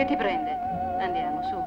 Che ti prende? Andiamo, su.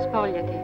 Spogliati.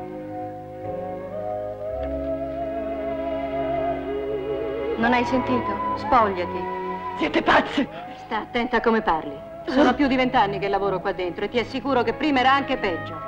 Non hai sentito? Spogliati. Siete pazzi! Sta attenta a come parli. Sono più di vent'anni che lavoro qua dentro e ti assicuro che prima era anche peggio.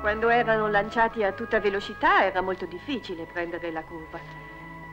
Quando erano lanciati a tutta velocità era molto difficile prendere la curva.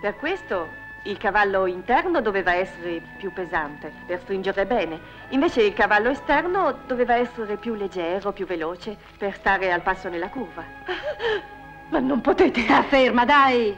Per questo il cavallo interno doveva essere più pesante per stringere bene, invece il cavallo esterno doveva essere più leggero, più veloce per stare al passo nella curva. Ma non potete... Sta ferma, dai!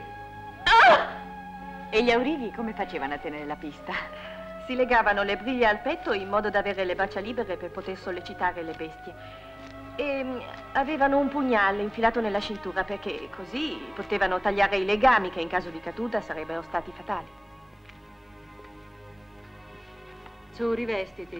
E gli aurivi come facevano a tenere la pista? Si legavano le briglie al petto in modo da avere le braccia libere per poter sollecitare le bestie. E mm, avevano un pugnale infilato nella cintura perché così potevano tagliare i legami che in caso di caduta sarebbero stati fatali. Su, rivestiti.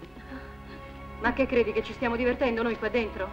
Ma che credi che ci stiamo divertendo noi qua dentro?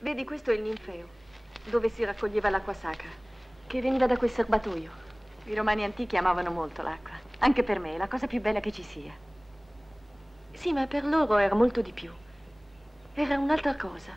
Vedi, questo è il ninfeo, dove si raccoglieva l'acqua sacra, che veniva da quel serbatoio. I romani antichi amavano molto l'acqua. Anche per me è la cosa più bella che ci sia. Sì, ma per loro era molto di più. Era un'altra cosa.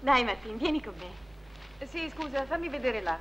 Dai Martin, vieni con me. Sì, scusa, fammi vedere là.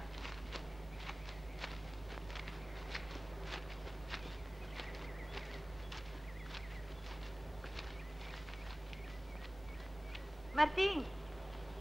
Martin,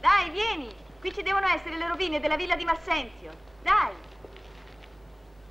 dai, vieni. Qui ci devono essere le rovine della villa di Massenzio. Dai.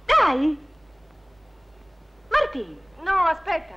Dai. Martin. No, aspetta.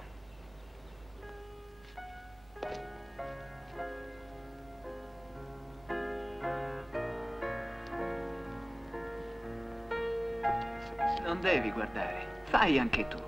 Non devi guardare. Fai anche tu.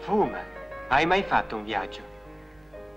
Fuma. Hai mai fatto un viaggio?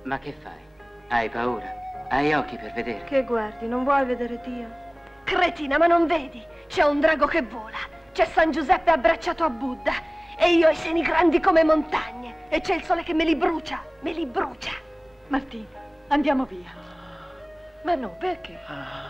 Ma che fai? Hai paura? Hai occhi per vedere? Che guardi, non vuoi vedere Dio? Cretina, ma non vedi? C'è un drago che vola. C'è San Giuseppe abbracciato a Buddha. E io ho i seni grandi come montagne. E c'è il sole che me li brucia, me li brucia. Martina, andiamo via. Ma no, perché? Ah.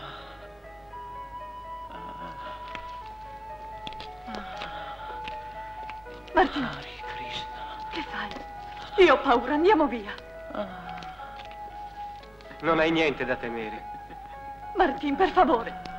ah. Martina. Che fai? Io ho paura, andiamo via. Ah. Non hai niente da temere. Martin, per favore.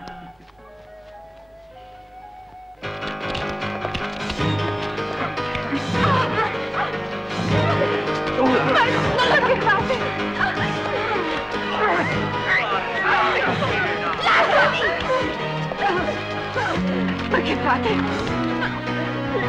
Che fate?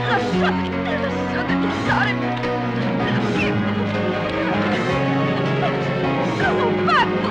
Lasciate, lasciatemi stare! Che... Cosa ho fatto?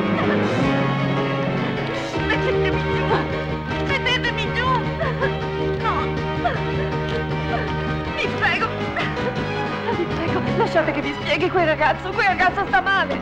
Mettetemi giù! Mettetemi giù! No! Vi prego! Vi prego, lasciate che vi spieghi quel ragazzo! Quel ragazzo sta male!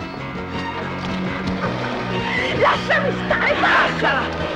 Lasciami stare! Lasciala!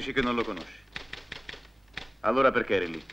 Dici che non lo conosci. Allora perché eri lì?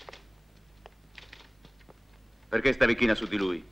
Perché stavi china su di lui?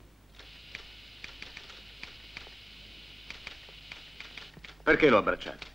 Perché lo abbracciato?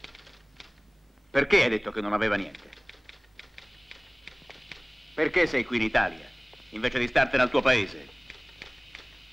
Perché hai detto che non aveva niente? Perché sei qui in Italia, invece di startene al tuo paese?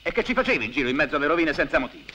E che ci facevi in giro in mezzo alle rovine senza motivo?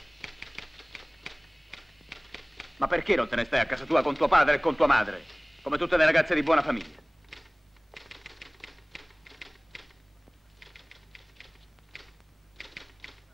Ma perché non te ne stai a casa tua con tuo padre e con tua madre, come tutte le ragazze di buona famiglia?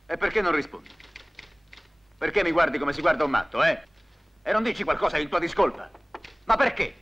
E perché non rispondi? Perché mi guardi come si guarda un matto, eh? E non dici qualcosa in tua discolpa? Ma perché?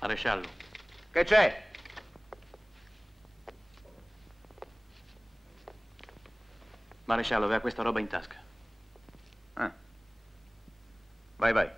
Maresciallo, Che c'è? maresciallo, aveva questa roba in tasca. Ah. Vai, vai.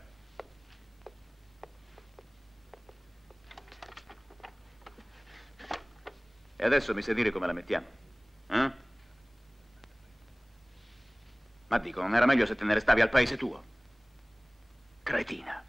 E adesso mi sai dire come la mettiamo? Eh? Ma dico, non era meglio se te ne restavi al paese tuo? Cretina.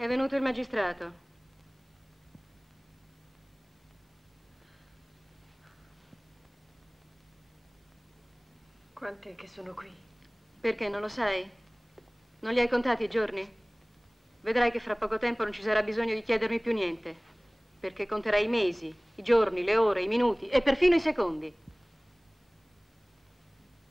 È venuto il magistrato. Quant'è che sono qui? Perché non lo sai? Non li hai contati i giorni? Vedrai che fra poco tempo non ci sarà bisogno di chiedermi più niente. Perché conterai i mesi, i giorni, le ore, i minuti e perfino i secondi.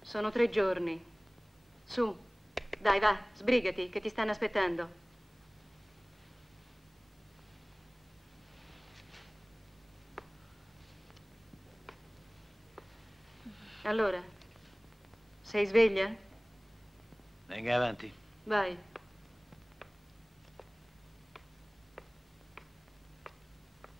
Sono tre giorni. Su, dai, va, sbrigati, che ti stanno aspettando. Allora, sei sveglia? Venga avanti. Vai.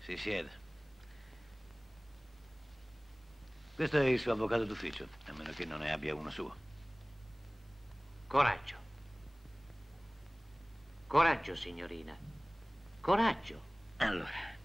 Si sieda. Questo è il suo avvocato d'ufficio, a meno che non ne abbia uno suo. Coraggio. Coraggio, signorina. Coraggio. Allora.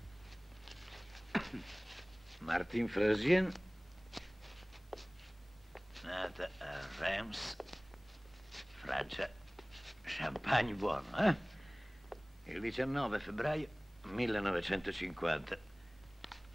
Martin Frasien, nata a Reims, Francia, champagne buono, eh? Il 19 febbraio 1950.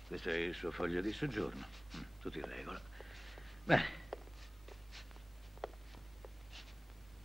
Questo è il suo foglio di soggiorno. Mm, Tutto in regola. Bene.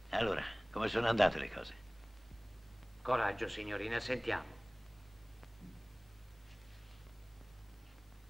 Allora, come sono andate le cose? Coraggio, signorina, sentiamo.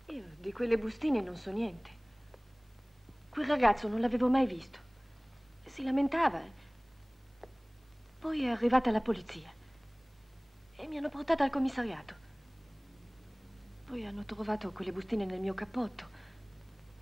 Io di quelle bustine non so niente. Quel ragazzo non l'avevo mai visto. Si lamentava. Poi è arrivata la polizia e mi hanno portata al commissariato. Poi hanno trovato quelle bustine nel mio cappotto.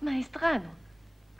Ma è strano,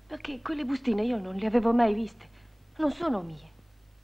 perché quelle bustine io non le avevo mai viste. Non sono mie.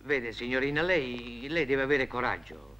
Vede, signorina, lei, lei deve avere coraggio.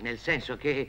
Nel senso che,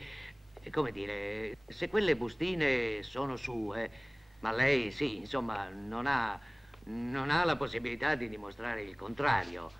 come dire, se quelle bustine sono sue, ma lei sì, insomma, non ha, non ha la possibilità di dimostrare il contrario.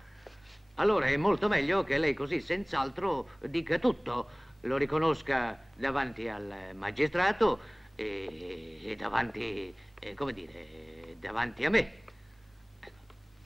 Allora è molto meglio che lei così senz'altro dica tutto, lo riconosca davanti al magistrato e, e davanti, eh, come dire, davanti a me.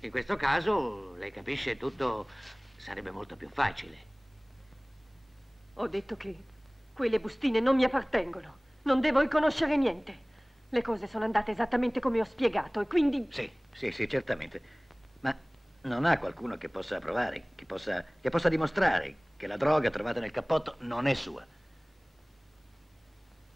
In questo caso, lei capisce, tutto sarebbe molto più facile. Ho detto che quelle bustine non mi appartengono. Non devo riconoscere niente. Le cose sono andate esattamente come ho spiegato e quindi... Sì, sì, sì, certamente. Ma non ha qualcuno che possa provare, che possa, che possa dimostrare che la droga trovata nel cappotto non è sua.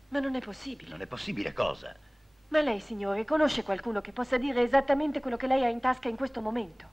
Ma non è possibile. Non è possibile cosa? Ma lei, signore, conosce qualcuno che possa dire esattamente quello che lei ha in tasca in questo momento?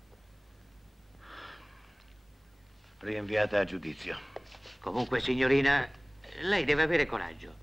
Rinviata a giudizio. Comunque, signorina, lei deve avere coraggio.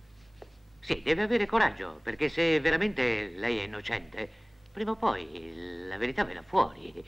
Sì, deve avere coraggio, perché se veramente lei è innocente, prima o poi la verità verrà fuori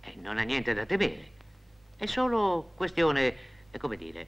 e non ha niente da temere. È solo questione, eh, come dire,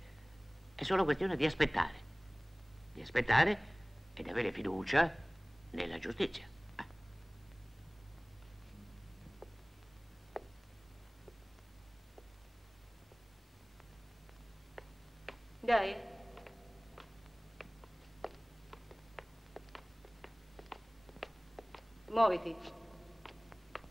è solo questione di aspettare. Di aspettare e di avere fiducia nella giustizia. Dai. Muoviti.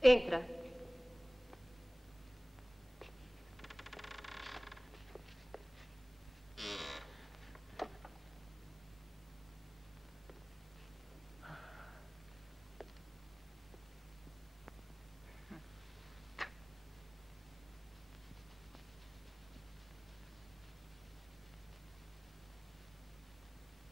Entra.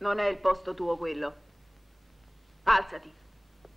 Non è il posto tuo quello. Alzati.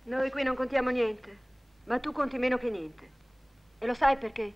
Noi qui non contiamo niente, ma tu conti meno che niente. E lo sai perché?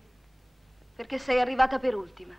Perché sei arrivata per ultima.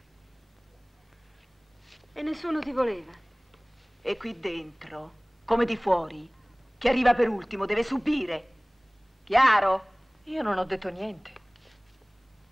E nessuno ti voleva. E qui dentro, come di fuori, chi arriva per ultimo deve subire. Chiaro? Io non ho detto niente.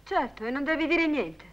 Certo, e non devi dire niente.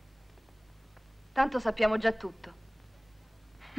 Tanto sappiamo già tutto.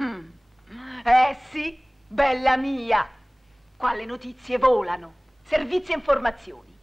Mm. Eh sì, bella mia. Qua le notizie volano. Servizi e informazioni.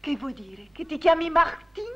Che vuoi dire? Che ti chiami Martin?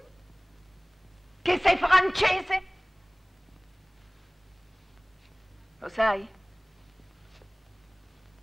Che sei francese? Lo sai?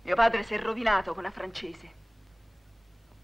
Mio padre si è rovinato con la francese.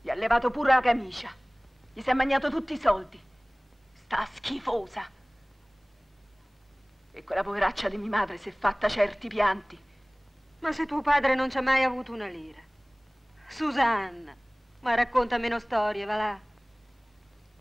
Gli ha levato pure la camicia. Gli si è mangiato tutti i soldi. Sta schifosa. E quella poveraccia di mia madre si è fatta certi pianti. Ma se tuo padre non ci ha mai avuto una lira. Susanna, ma racconta meno storie, va là.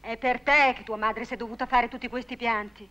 È per te che tua madre si è dovuta fare tutti questi pianti.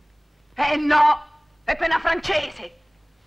Eh no, è per la francese.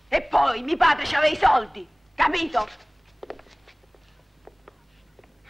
E poi mio padre c'aveva i soldi, capito?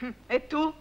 Hm, E tu?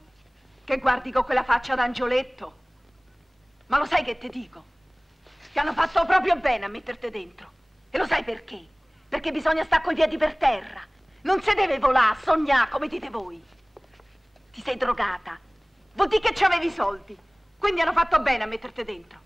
Che guardi con quella faccia d'angioletto? Ma lo sai che ti dico? Ti hanno fatto proprio bene a metterti dentro. E lo sai perché? Perché bisogna stare coi piedi per terra. Non si deve volare, sognare, come dite voi. Ti sei drogata. Vuol dire che c'avevi i soldi. Quindi hanno fatto bene a metterti dentro.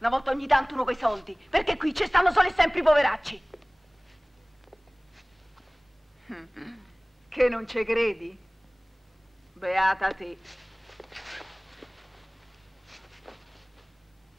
Una volta ogni tanto uno coi soldi. Perché qui ci stanno solo e sempre i poveracci. Che non ci credi? Beata te.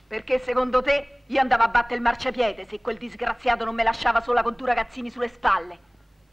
Perché secondo te io andavo a battere il marciapiede se quel disgraziato non mi lasciava sola con due ragazzini sulle spalle?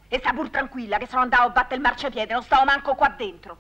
E sta pur tranquilla che se non andavo a battere il marciapiede non stavo manco qua dentro.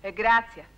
E grazie.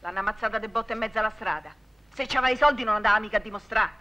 L'hanno ammazzata de botte in mezzo alla strada. Se c'aveva i soldi non andava mica a dimostrare.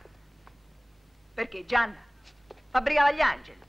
Perché, Gianna? Fabbricava gli angeli.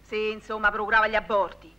Sì, insomma, procurava gli aborti.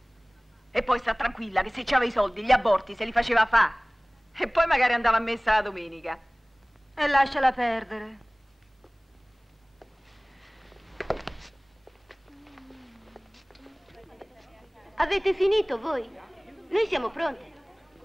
E poi sta tranquilla che se c'aveva i soldi, gli aborti se li faceva fa. E poi magari andava a messa la domenica. E lasciala perdere. Avete finito voi? Noi siamo pronte.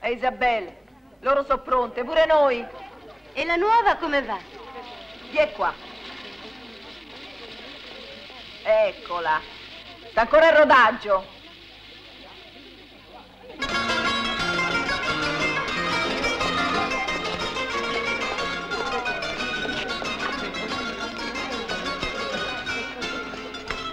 E Isabelle, loro sono pronte, pure noi. E la nuova come va? Vieni qua. Eccola. Sta ancora in rodaggio.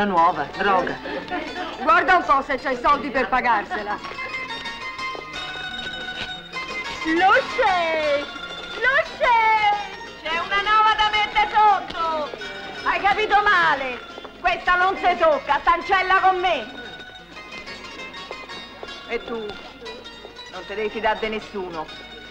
Una nuova, droga. Guarda un po' se c'hai soldi per pagarsela. Luce! Luce! C'è una nuova da mettere sotto! Hai capito male? Questa non si tocca, stancella con me! E tu? Non te devi fidare di nessuno,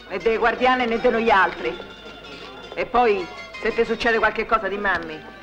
né dei guardiani né di noi altri. E poi, se ti succede qualche cosa di mammi,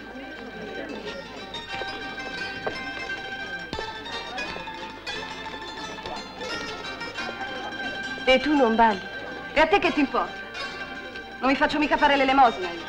E tu non balli? E a te che ti importa? Non mi faccio mica fare l'elemosina io.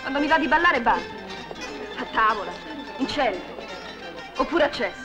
Quando mi va di ballare ballo. A tavola, in cella, oppure a cesso.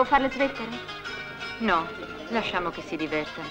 Devo farle smettere? No, lasciamo che si divertano.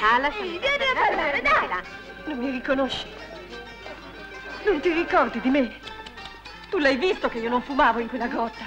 Ah, lasciami. Vieni a ballare, dai! Non mi riconosci? Non ti ricordi di me? Tu l'hai visto che io non fumavo in quella grotta?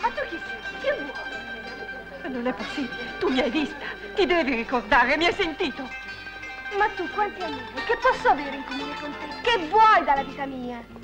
Ma tu chi sei? Che vuoi? Non è possibile. Tu mi hai vista. Ti devi ricordare, mi hai sentito. Ma tu quanti anni hai? Che posso avere in comune con te? Che vuoi dalla vita mia?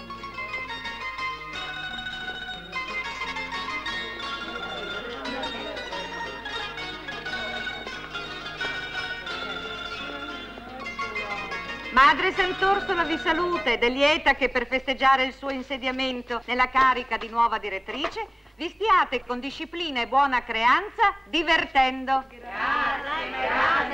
Madre Sant'Orsola vi saluta ed è lieta che per festeggiare il suo insediamento nella carica di nuova direttrice vi stiate con disciplina e buona creanza divertendo.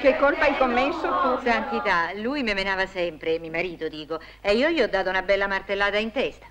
che colpa hai commesso tu? Santità, lui mi menava sempre, mio marito dico, e io gli ho dato una bella martellata in testa.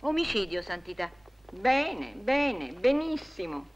Omicidio, Santità. Bene, bene, benissimo.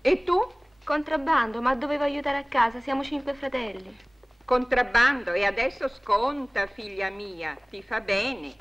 E tu? Contrabbando, ma dovevo aiutare a casa, siamo cinque fratelli. Contrabbando e adesso sconta, figlia mia, ti fa bene.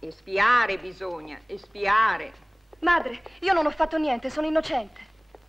Espiare bisogna, espiare. Madre, io non ho fatto niente, sono innocente.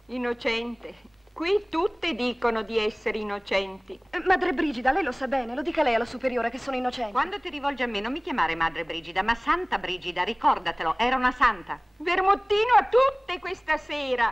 Innocente. Qui tutte dicono di essere innocenti. Eh, Madre Brigida, lei lo sa bene, lo dica lei alla superiore che sono innocente. Quando ti rivolgi a me non mi chiamare Madre Brigida, ma Santa Brigida, ricordatelo, era una santa. Vermottino a tutte questa sera.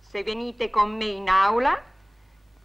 Se venite con me in aula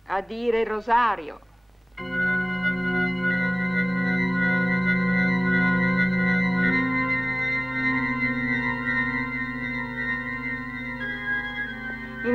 a dire il rosario.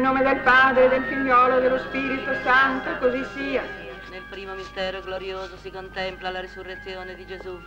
Nome del Padre, del Figliolo e dello Spirito Santo, così sia. Nel primo mistero glorioso si contempla la risurrezione di Gesù.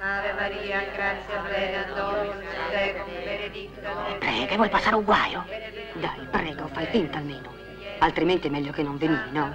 Ave Maria, grazia plena, Dominus tecum, benedicta. Prega, vuoi passare un guaio? Dai, prego, fai finta almeno. Altrimenti è meglio che non venivi, no?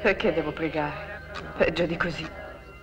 Perché devo pregare? Peggio di così.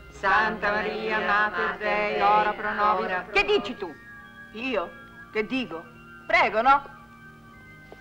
Santa Maria, Mater Dei, ora pro nobis. Che dici tu? Io? Che dico? Prego, no?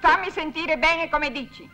Fammi sentire bene come dici.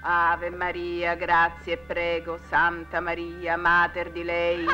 Ave Maria, grazie e prego, Santa Maria, Mater di lei.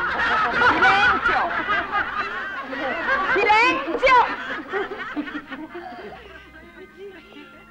Silenzio! Silenzio!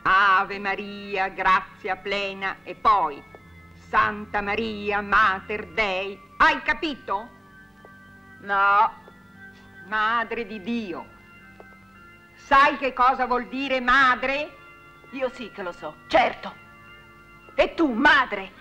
Ave Maria, grazia plena e poi Santa Maria, Mater Dei. Hai capito? No. Madre di Dio. Sai che cosa vuol dire madre? Io sì che lo so, certo. E tu, madre?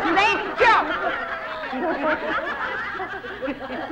Silenzio!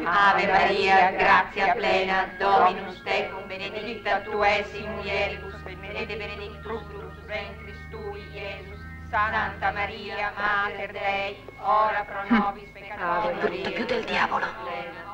Ave Maria, grazia plena, Dominus tecum, benedicta tu es in mulieribus, et benedictus fructus ventris tui, Iesus. Santa Maria, Mater Dei, ora pro nobis peccatori. Brutto più del diavolo.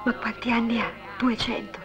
Ma quanti anni ha? 200.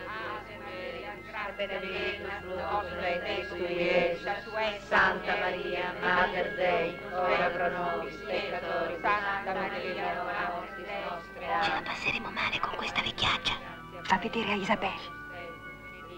benedictus fructus ventris tui, Iesus. Santa Maria, Mater Dei, ora pro nobis peccatori. Santa Maria, ora mortis nostre. Ce la passeremo male con questa vecchiaccia. Fa vedere a Isabelle.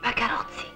Pacarozzi.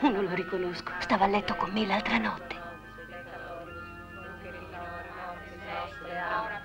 Non lo riconosco. Stava a letto con me l'altra notte.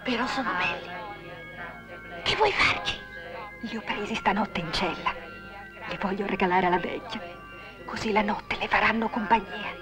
Però sono belli. Che vuoi farci? Li ho presi stanotte in cella. Li voglio regalare alla vecchia. Così la notte le faranno compagnia.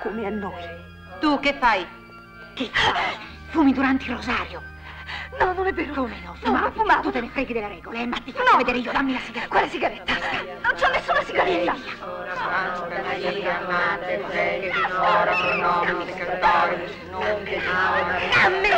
Come a noi. Tu che fai? Che fumi durante il rosario. No, non è vero. Come no? Fumavi. No, fumato. Tu te ne freghi delle regole, eh? Ma ti faccio no. vedere io. Dammi la sigaretta. Quale sigaretta? Non c'ho nessuna sigaretta. Santa Maria, Mater Dei, ora pro nobis peccatori, nunc et in Dammi!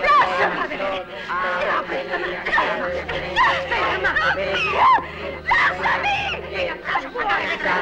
Lasciami vedere! No, questa Ferma! Lasciami!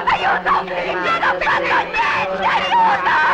Aiuto! Piego per la Aiuto!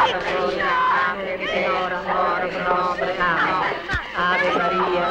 Ora, Ave Maria,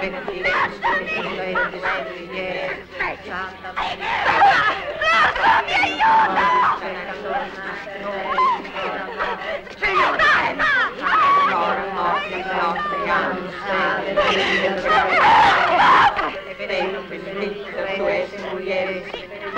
ventris tui, Iesus. Santa Maria, Lasciami, aiuto! ora mortis nostri annus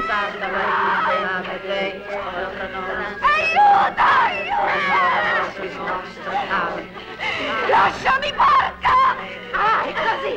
et benedictus tu es in mulieris, Santa Maria, Mater Dei, ora pro nobis Aiuto, aiuto! Lasciami, porca! Ah, è così!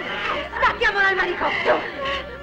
Scappiamo dal manicotto!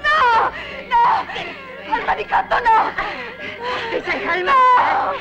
No! No! Al manicotto no! Ti sei calmato!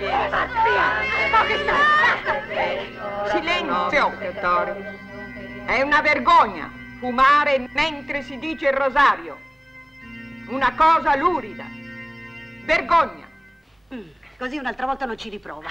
No! Mattia! Ma che stai? Silenzio! È una vergogna fumare mentre si dice il rosario. Una cosa lurida. Vergogna. Mm, così un'altra volta non ci riprova.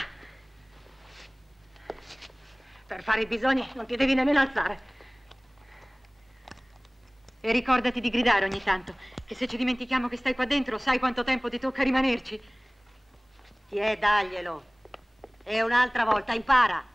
Per fare i bisogni non ti devi nemmeno alzare. E ricordati di gridare ogni tanto, che se ci dimentichiamo che stai qua dentro, sai quanto tempo ti tocca rimanerci. Ti è, daglielo. E un'altra volta impara.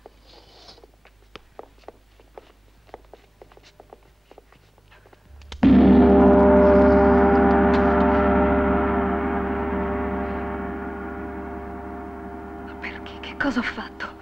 Cosa ho fatto?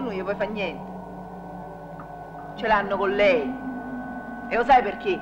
Tanto tu non gli puoi fare niente. Ce l'hanno con lei. E lo sai perché?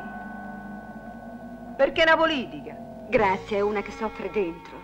Perché è una politica. Grazie, è una che soffre dentro.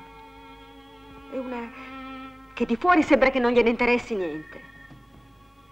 È una che di fuori sembra che non gliene interessi niente.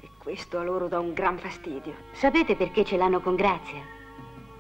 E questo a loro dà un gran fastidio. Sapete perché ce l'hanno con Grazia?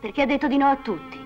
Perché ha detto di no a tutti.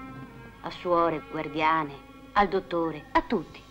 A suore, guardiane, al dottore, a tutti.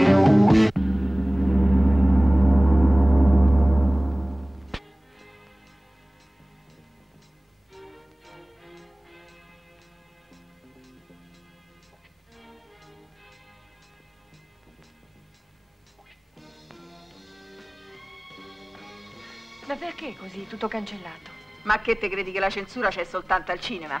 Ma che te credi che la censura c'è soltanto al cinema?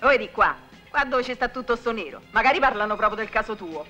Lo vedi qua, qua dove ci sta tutto sto nero. Magari parlano proprio del caso tuo.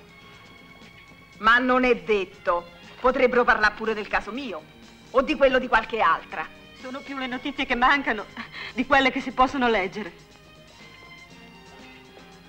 Ma non è detto. Potrebbero parlare pure del caso mio. O di quello di qualche altra. Sono più le notizie che mancano di quelle che si possono leggere.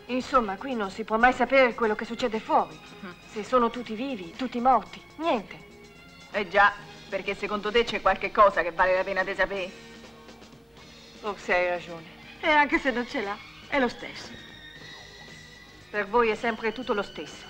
Insomma, qui non si può mai sapere quello che succede fuori. Se sono tutti vivi, tutti morti, niente. Eh già, perché secondo te c'è qualche cosa che vale la pena di sapere? Forse hai ragione. E anche se non ce l'ha, è lo stesso. Per voi è sempre tutto lo stesso.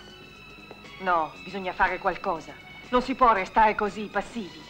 No, bisogna fare qualcosa. Non si può restare così, passivi.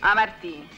Ah, Martini,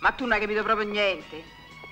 ma tu non hai capito proprio niente.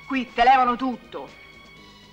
Qui te levano tutto.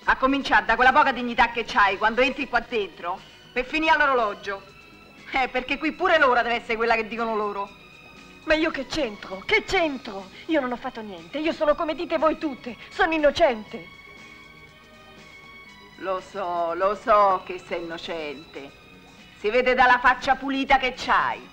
A cominciare da quella poca dignità che c'hai quando entri qua dentro, per finire all'orologio. Eh, perché qui pure l'ora deve essere quella che dicono loro. Ma io che c'entro? Che c'entro? Io non ho fatto niente. Io sono come dite voi tutte. Sono innocente. Lo so, lo so che sei innocente. Si vede dalla faccia pulita che c'hai.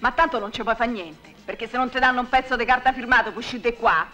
Ma tanto non ci puoi fare niente, perché se non ti danno un pezzo di carta firmato per uscire qua,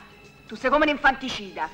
tu sei come un infanticida.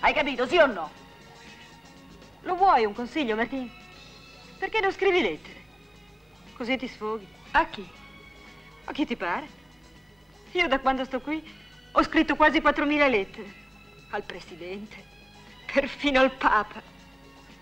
Hai capito, sì o no? Lo vuoi un consiglio, Martino? Perché non scrivi lettere? Così ti sfoghi. A chi? A chi ti pare? Io da quando sto qui ho scritto quasi 4.000 lettere. Al Presidente, perfino al Papa.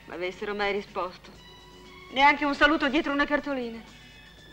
Ma avessero mai risposto. Neanche un saluto dietro una cartolina.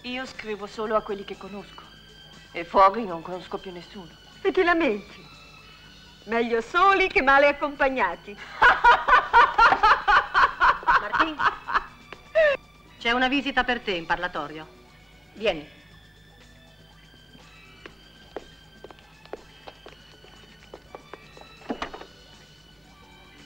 Io scrivo solo a quelli che conosco. E fuori non conosco più nessuno. E ti lamenti? Meglio soli che male accompagnati. Martì, c'è una visita per te in parlatorio. Vieni.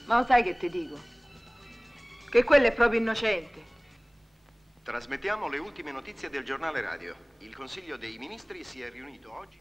Ma lo sai che ti dico? Che quello è proprio innocente. Trasmettiamo le ultime notizie del giornale radio. Il Consiglio dei Ministri si è riunito oggi.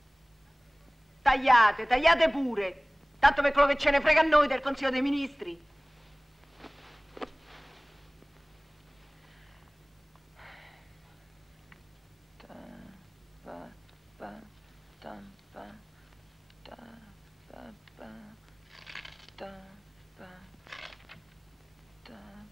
Tagliate, tagliate pure. Tanto per quello che ce ne frega a noi del Consiglio dei Ministri.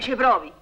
ci provi?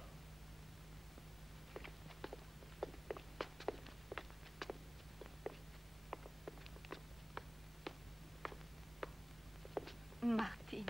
Martine.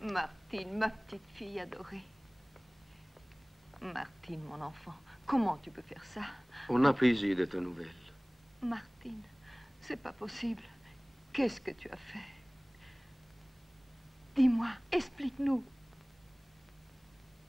Martine, ma petite fille adorée. Martine, mon enfant, comment tu peux faire ça? On plus eu de tes nouvelles. Martine, c'est pas possible. Qu'est-ce que tu as fait? Dis-moi, explique-nous.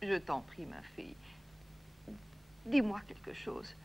Je t'en prie, ma fille. Dis-moi quelque chose.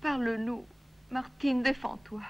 Parle-nous. Martine, défends-toi.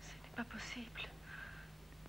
Ce n'est pas possible.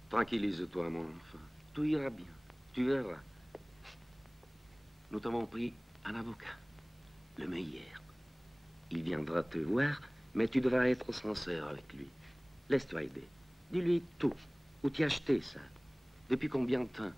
Tranquillise-toi, mon enfant. Tout ira bien. Tu verras. Nous t'avons pris un avocat, le meilleur. Il viendra te voir, mais tu devras être sincère avec lui. Laisse-toi aider. Dis-lui tout. Où as acheté ça? Depuis combien de temps?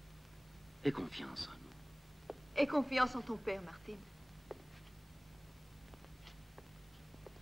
Aie confiance en nous. Aie confiance en ton père, Martine.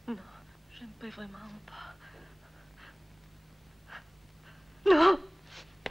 Non, je ne peux vraiment pas. Non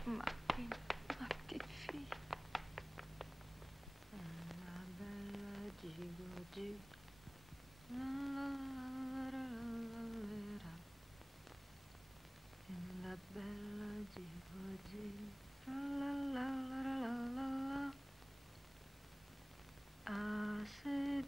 Martine, ma petite fille. La bella Gigi, la la la la la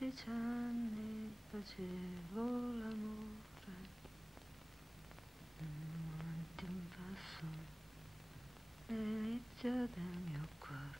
sedici anni facevo l'amore, un in basso, l'inizio del mio cuore.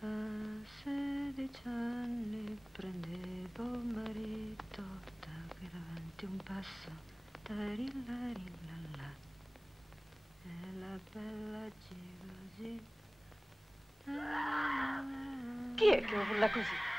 A sedici anni prendevo marito da passa. Tarillarillalla. È la bella Gigosi. Chi è che urla così?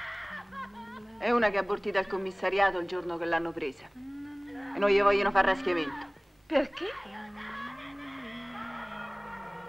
È una che ha abortito al commissariato il giorno che l'hanno presa. E non gli vogliono fare raschiamento. Perché?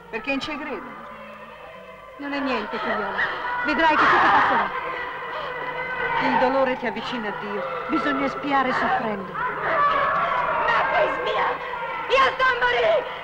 Perché non ci credo. Non è niente, figliola. Vedrai che tutto passerà. Il dolore ti avvicina a Dio. Bisogna spiare soffrendo. Napis mia! Io sto a morire!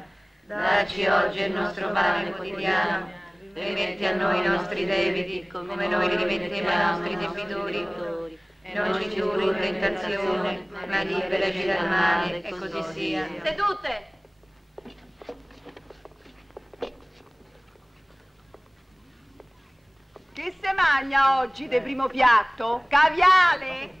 Primo piatto? Caviale?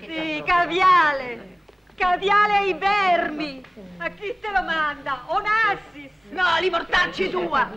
Sì, caviale! Caviale ai vermi! A chi te lo manda? Onassis! No, li mortacci tua!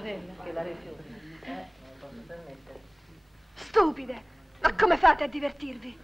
Stupide! Ma come fate a divertirvi?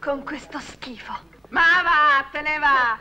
Con questo schifo. Ma vattene va!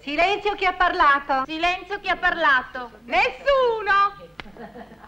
Silenzio chi ha parlato! Silenzio chi ha parlato! Nessuno!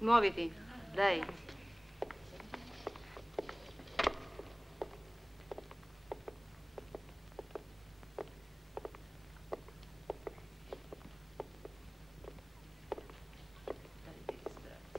Muoviti, lei.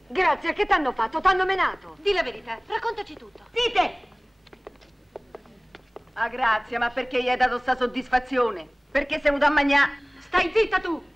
Grazie, che t'hanno fatto? T'hanno menato? Di la verità, raccontaci tutto. Zite! Ah, grazie, ma perché gli hai dato sta soddisfazione? Perché sei venuto a mangiare? Stai zitta tu!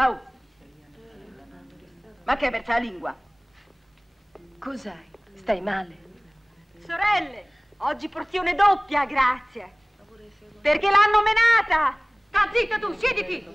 Au! Ma che hai perso la lingua? Cos'hai? Stai male? Sorelle, oggi porzione doppia, grazie. Perché l'hanno menata! Sta zitta tu, siediti!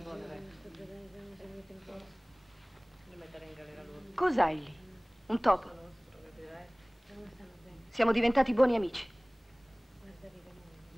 Cos'hai lì? Un topo? Siamo diventati buoni amici.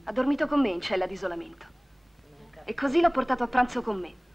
Ha dormito con me in cella d'isolamento. E così l'ho portato a pranzo con me.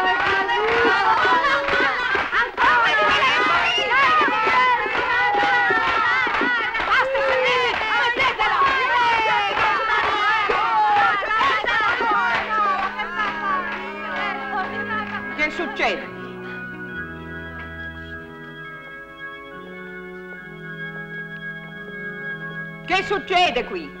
Succede qui?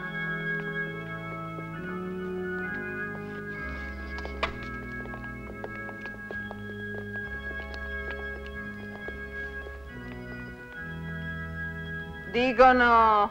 Dicono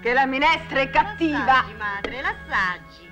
che la minestra è cattiva. L'assaggi, madre, l'assaggi.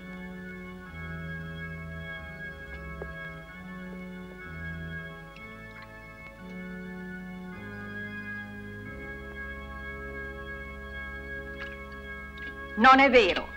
Non è vero.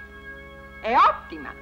È ottima.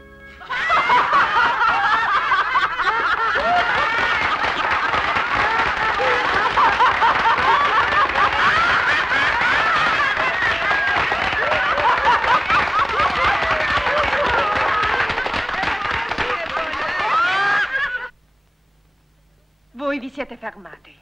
Voi vi siete fermate,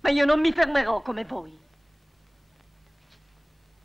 ma io non mi fermerò come voi.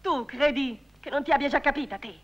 Tu credi che non ti abbia già capita, te?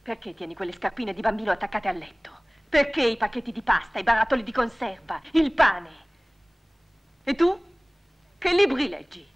Perché tieni quelle scarpine di bambino attaccate al letto? Perché i pacchetti di pasta, i barattoli di conserva, il pane? E tu? Che libri leggi?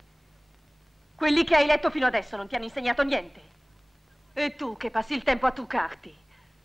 Quelli che hai letto fino adesso non ti hanno insegnato niente? E tu che passi il tempo a truccarti?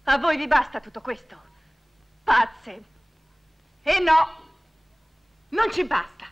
A voi vi basta tutto questo? Pazze! E no, non ci basta.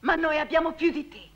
Ma noi abbiamo più di te.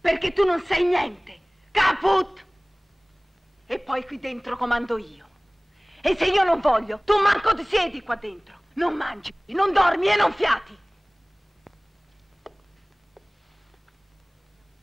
Perché tu non sei niente. Caput! E poi qui dentro comando io. E se io non voglio, tu manco ti siedi qua dentro. Non mangi, non dormi e non fiati.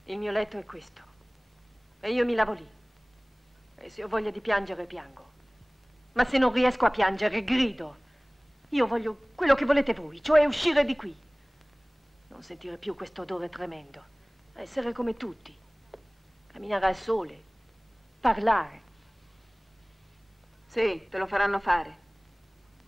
Il mio letto è questo. E io mi lavo lì. E se ho voglia di piangere, piango. Ma se non riesco a piangere, grido. Io voglio quello che volete voi, cioè uscire di qui. Non sentire più questo odore tremendo. Essere come tutti. Camminare al sole. Parlare. Sì, te lo faranno fare.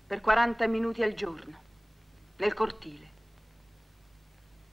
Per 40 minuti al giorno. Nel cortile.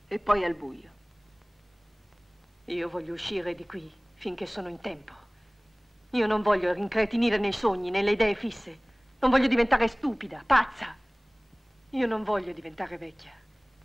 E poi al buio. Io voglio uscire di qui finché sono in tempo. Io non voglio rincretinire nei sogni, nelle idee fisse. Non voglio diventare stupida, pazza. Io non voglio diventare vecchia.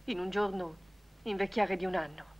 In un giorno invecchiare di un anno.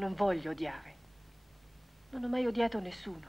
Non voglio odiare. Non ho mai odiato nessuno.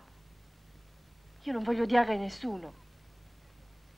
Io non voglio odiare nessuno.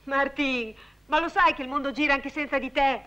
Martin, ma lo sai che il mondo gira anche senza di te?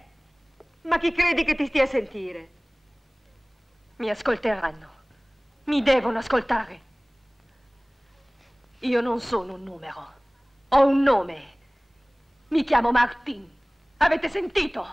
Ma chi credi che ti stia a sentire? Mi ascolteranno. Mi devono ascoltare. Io non sono un numero. Ho un nome. Mi chiamo Martin. Avete sentito?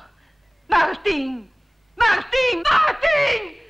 Martin! Martin! Martin!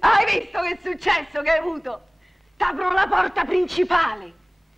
Hai visto che successo che hai avuto? T'aprono la porta principale,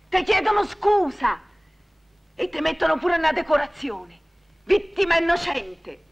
ti chiedono scusa e ti mettono pure una decorazione. Vittima innocente.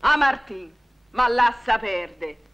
Ah, Martin, ma lascia perde.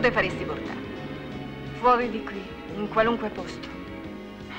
Dove ti faresti portare? Fuori di qui, in qualunque posto.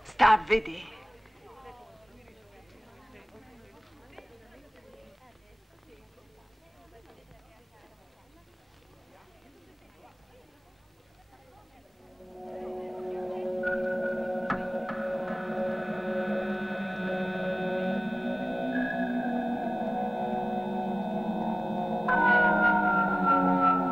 Sta a vedere.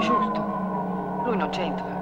giusto. Lui non c'entra.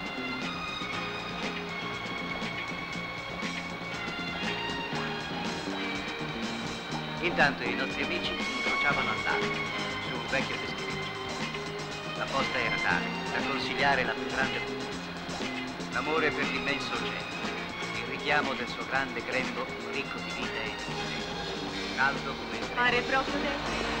Caso é o documento. Farei procurei.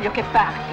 Voglio che parli.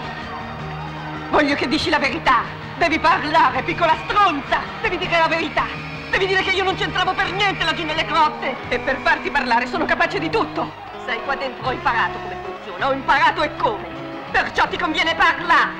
Voglio che dici la verità. Devi parlare, piccola stronza. Devi dire la verità. Devi dire che io non c'entravo per niente laggiù nelle grotte. E per farti parlare sono capace di tutto. Sai, qua dentro ho imparato come funziona. Ho imparato e come. Perciò ti conviene parlare.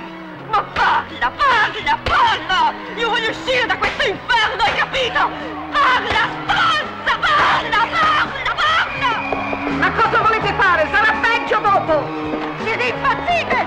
Ma parla, parla, parla! Io voglio uscire da questo inferno, hai capito? Parla, stronza, parla, parla, parla! Ma cosa volete fare? Sarà peggio dopo! É nem fatiga!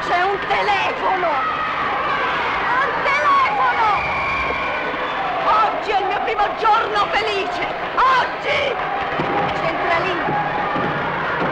C'è un telefono! Un telefono! Oggi è il mio primo giorno felice! Oggi! Centralino!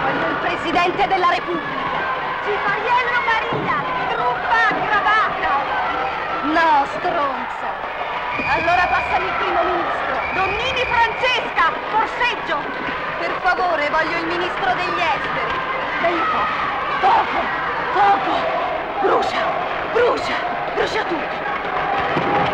Voglio il Presidente della Repubblica! Cifariello Maria! Truppa aggravata! No, stronza! Allora passami il primo ministro! Donnini Francesca! Forseggio! Per favore, voglio il ministro degli esteri! Poco! Poco! Poco! Brucia! Brucia! Brucia tutto!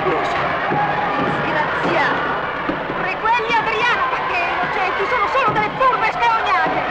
Brucia! Disgraziato! Requelli Adriano perché i innocenti sono solo delle furbe scarognate!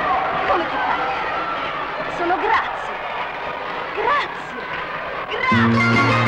Come ti pare? Sono grazie! Grazie! Tanto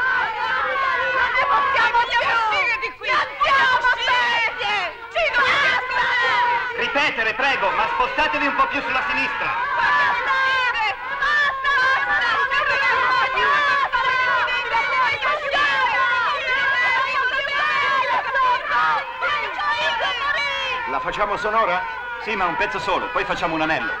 pezzo solo, poi facciamo un anello.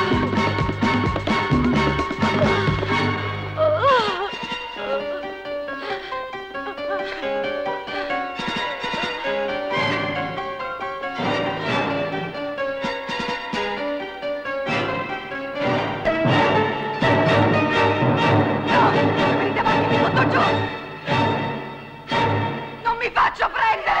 mi faccio prendere!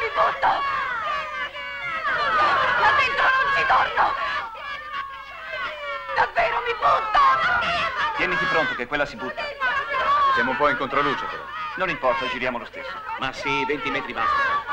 Mi butto! Là dentro non ci torno! Davvero mi butto! Tieniti pronto che quella si butta. Siamo un po' in controluce però. Non importa, giriamo lo stesso. Ma sì, 20 metri basta.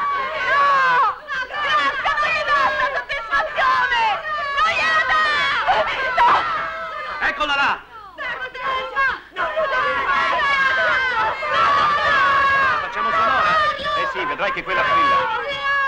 Vedrai che quella strilla.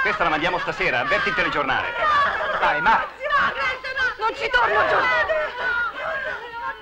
Questa la mandiamo stasera, avverti il telegiornale. Dai, ma... Non ci torno giù!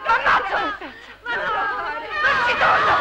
Ammazzo! Non ci torno!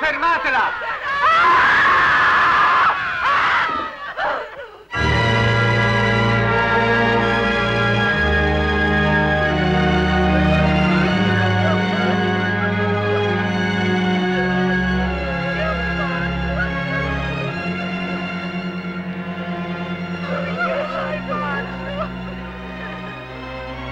Fermatela! Ci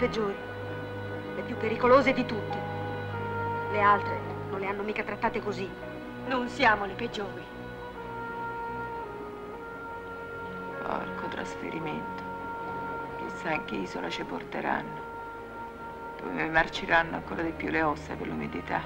peggiori, le più pericolose di tutte. Le altre non le hanno mica trattate così. Non siamo le peggiori. Porco trasferimento. Chissà in che isola ci porteranno. Dove marciranno ancora di più le ossa per l'umidità.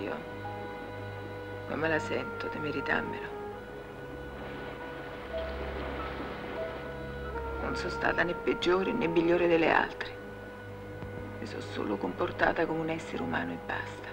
Io non me la sento di meritarmelo. Sono stata né peggiore né migliore delle altre. Mi sono solo comportata come un essere umano e basta.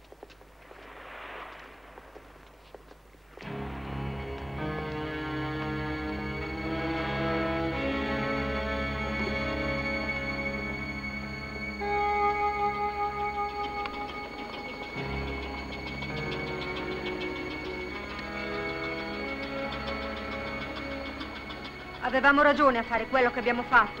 Avevamo ragione a fare quello che abbiamo fatto.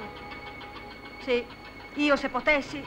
Sì, io se potessi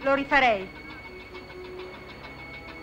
lo rifarei.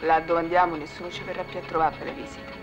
Là dove andiamo nessuno ci verrà più a trovare per le visite.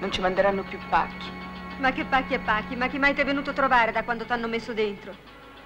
Non ci manderanno più pacchi. Ma che pacchi e pacchi, ma chi mai ti è venuto a trovare da quando t'hanno messo dentro?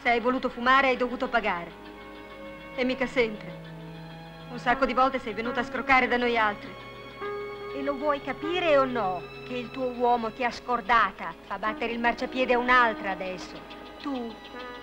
Se hai voluto fumare hai dovuto pagare. E mica sempre. Un sacco di volte sei venuto a scroccare da noi altri. E lo vuoi capire o no? Che il tuo uomo ti ha scordata, fa battere il marciapiede a un'altra adesso. Tu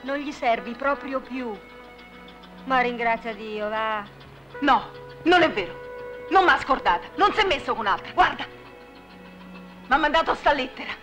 non gli servi proprio più. Ma ringrazia Dio, va. No, non è vero. Non mi ha scordata. Non si è messo con un'altra. Guarda. Mi ha mandato sta lettera.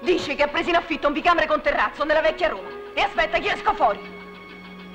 Dice che ha preso in affitto un bicamere con terrazzo nella vecchia Roma. E aspetta che io esco fuori.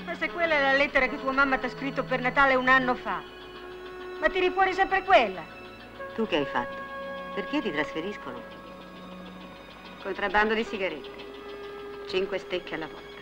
Ma se quella è la lettera che tua mamma ti ha scritto per Natale un anno fa. Ma tiri fuori sempre quella. Tu che hai fatto? Perché ti trasferiscono? Contrabbando di sigarette. Cinque stecche alla volta.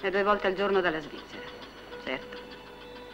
E due volte al giorno dalla Svizzera. Certo.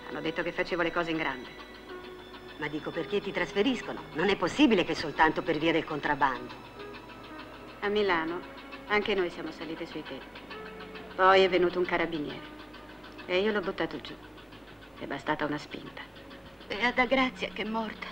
Hanno detto che facevo le cose in grande. Ma dico perché ti trasferiscono? Non è possibile che soltanto per via del contrabbando. A Milano anche noi siamo salite sui tetti. Poi è venuto un carabiniere. E io l'ho buttato giù. È bastata una spinta. Beata Grazia che è morta.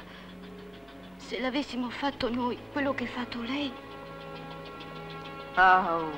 Se l'avessimo fatto noi, quello che ha fatto lei. Oh.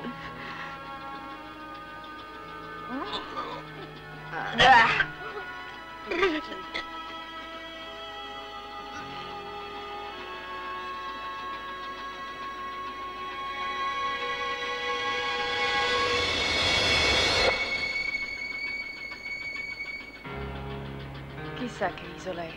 Chissà che isola è.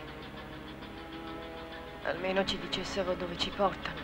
Almeno ci dicessero dove ci portano.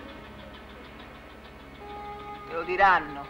Te lo diranno.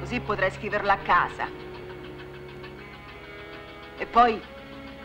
Così potrai scriverla a casa. E poi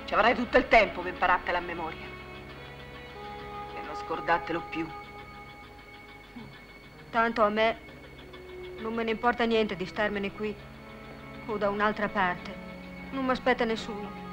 ci avrai tutto il tempo per imparartela a memoria. E non scordartelo più. Tanto a me non me ne importa niente di starmene qui. o da un'altra parte. Non mi aspetta nessuno.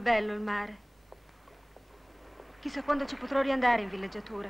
Bello il mare. Chissà quando ci potrò riandare in villeggiatura.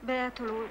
Beato lui.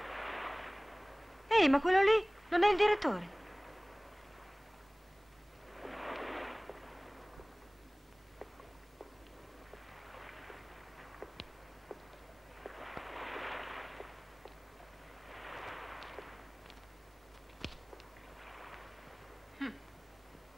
Ehi, ma quello lì non è il direttore?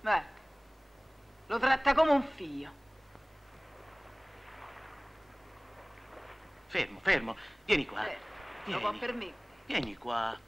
Beh, lo tratta come un figlio. Fermo, fermo. Vieni qua. Eh, lo può Vieni. permettere. Vieni qua.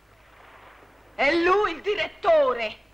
È lui il direttore!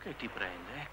Che ti prende? eh?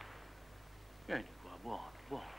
Vieni qua, buono. Buono.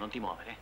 Non ti muovere.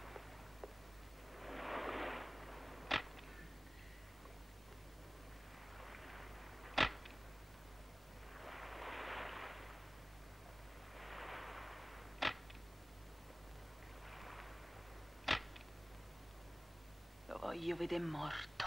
Lo voglio vedere morto.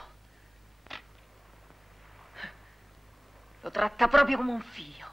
Lo tratta proprio come un figlio.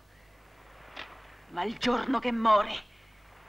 Ma il giorno che muore,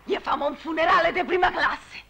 gli famo un funerale di prima classe.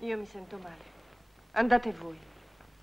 Io mi sento male. Andate voi.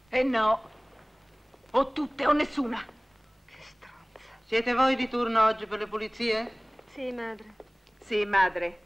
E no. O tutte o nessuna. Siete voi di turno oggi per le pulizie? Sì, madre. Sì, madre.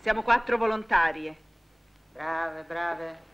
Siamo quattro volontarie. Brave, brave.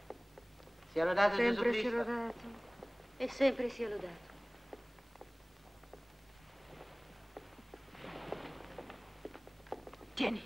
Sia lodato Gesù Sempre sia Cristo. lodato. E sempre sia lodato. Tieni.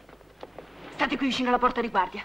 State qui vicino alla porta di guardia.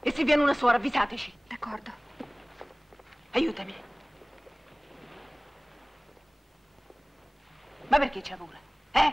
E se viene una suora, avvisateci. D'accordo. Aiutami. Ma perché c'ha paura? Eh?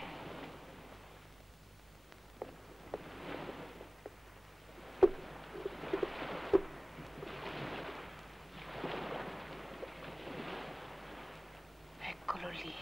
Eccolo lì.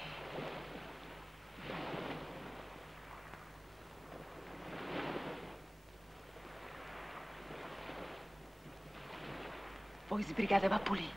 Voi sbrigate va pulì,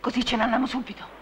così ce ne andiamo subito.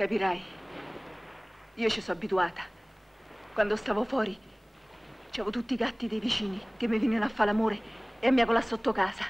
Capirai, io ci sono abituata. Quando stavo fuori, c'avevo tutti i gatti dei vicini che mi venivano a fare l'amore e a mia con là sotto casa.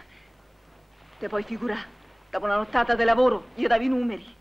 Te puoi figurare, dopo una nottata di lavoro, io davo i numeri.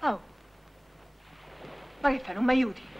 Oh, ma che fai, non mi aiuti?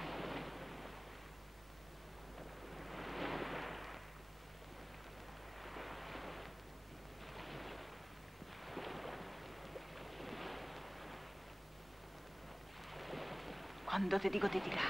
Quando ti dico ti dirà.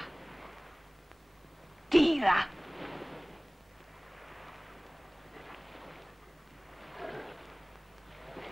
Ti! Tira.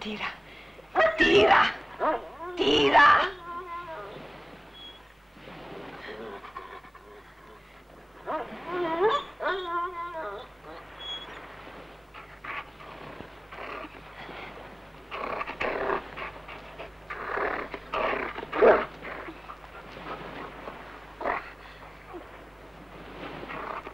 Tira. Tira. Tira.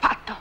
Fatto.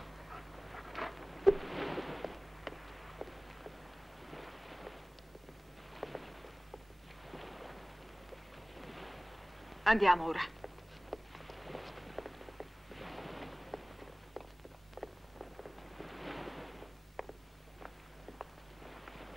Andiamo ora.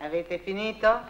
Avete finito?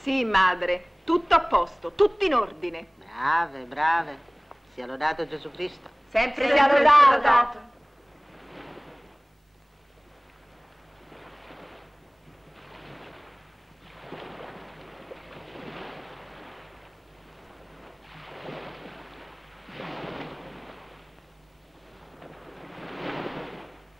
Sì, madre, tutto a posto, tutto in ordine. Brave, brave. Sia lodato Gesù Cristo. Sempre sia lodato.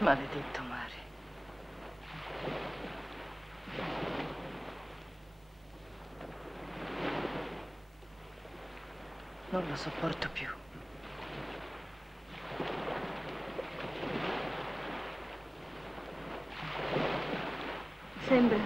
Maledetto mare. Non lo sopporto più. Sembra.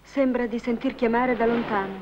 Sembra di sentir chiamare da lontano.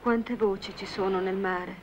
Quante voci ci sono nel mare.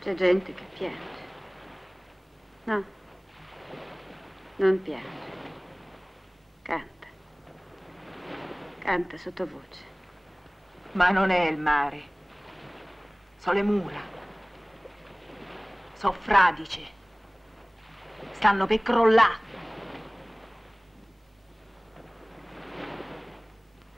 C'è gente che piange. No, non piange. Canta. Canta sottovoce. Ma non è il mare. So le mura. So fradice. Stanno per crollare.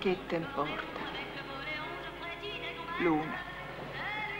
Che te importa? L'una,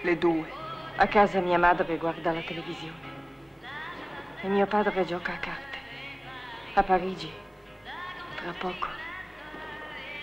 le due. A casa mia madre guarda la televisione. E mio padre gioca a carte. A Parigi. Tra poco.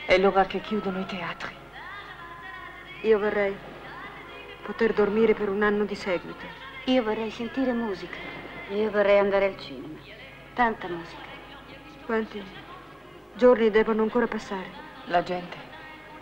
È l'ora che chiudono i teatri. Io vorrei poter dormire per un anno di seguito. Io vorrei sentire musica. Io vorrei andare al cinema. Tanta musica. Quanti giorni devono ancora passare? La gente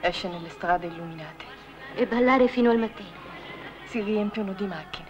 esce nelle strade illuminate. E ballare fino al mattino. Si riempiono di macchine.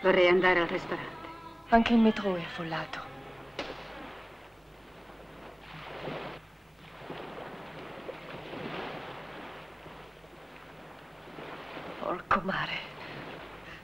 Vorrei andare al ristorante. Anche il metro è affollato. Porco mare,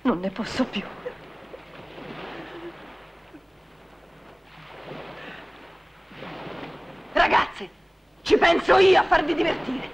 non ne posso più. Ragazze, ci penso io a farvi divertire.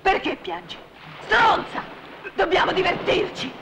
Perché piangi? Stronza! Dobbiamo divertirci!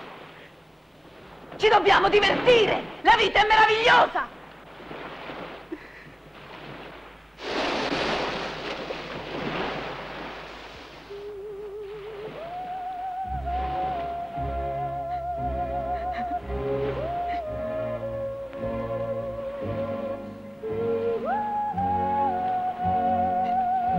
Ci dobbiamo divertire! La vita è meravigliosa!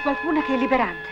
C'è qualcuna che è liberante.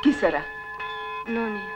Chi sarà? Non io.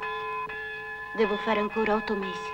Devo fare ancora otto mesi.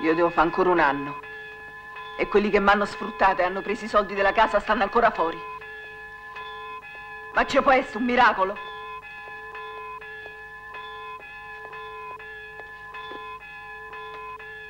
Io devo fare ancora un anno. E quelli che mi hanno sfruttata e hanno preso i soldi della casa stanno ancora fuori. Ma c'è può essere un miracolo?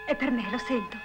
È per me, lo sento.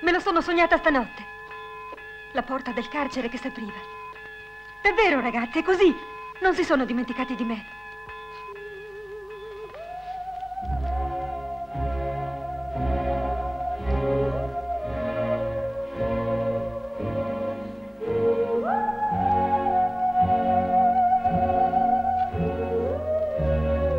Me lo sono sognata stanotte. La porta del carcere che si apriva. Davvero, ragazzi, è così. Non si sono dimenticati di me.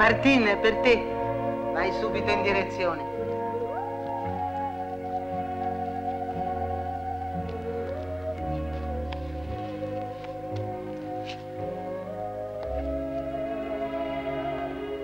Martin, è per te. Vai subito in direzione.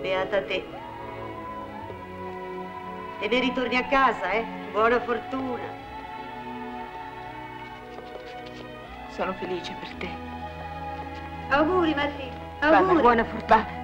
Beata te. Te ne ritorni a casa, eh? Buona fortuna. Sono felice per te. Auguri, Martina. Vanna, Auguri. buona fortuna. Il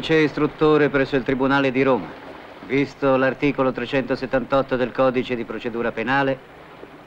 giudice istruttore presso il Tribunale di Roma, visto l'articolo 378 del Codice di procedura penale,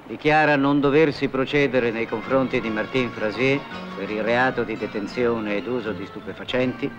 dichiara non doversi procedere nei confronti di Martin Frasier per il reato di detenzione ed uso di stupefacenti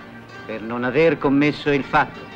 per non aver commesso il fatto